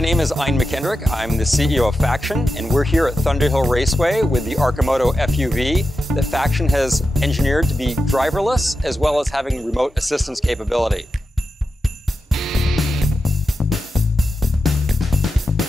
name is Ain McKendrick. I'm the CEO of Faction, and we're here at Thunderhill Raceway with the Arcimoto FUV that Faction has engineered to be driverless as well as having remote assistance capability.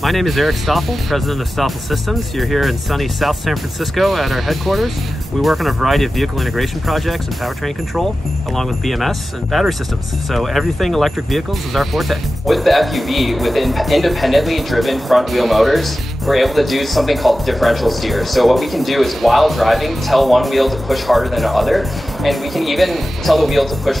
My name is Eric Stafl, president of Stafl Systems. You're here in sunny South San Francisco at our headquarters. We work on a variety of vehicle integration projects and powertrain control, along with BMS and battery systems. So everything electric vehicles is our forte. With the FUV, with independently driven front wheel motors, we're able to do something called differential steer. So what we can do is while driving, tell one wheel to push harder than the other, and we can even tell the wheel to push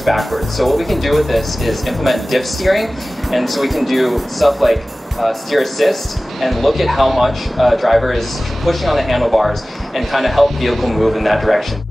backwards. So what we can do with this is implement diff steering, and so we can do stuff like uh, steer assist and look at how much uh, driver is pushing on the handlebars and kind of help vehicle move in that direction.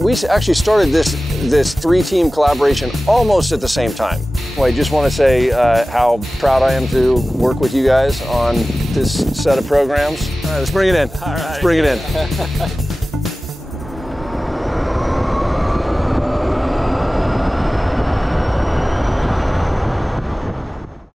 We actually started this, this three-team collaboration almost at the same time. Well, I just want to say uh, how proud I am to work with you guys on this set of programs. All right, let's bring it in. All right. Let's bring it in.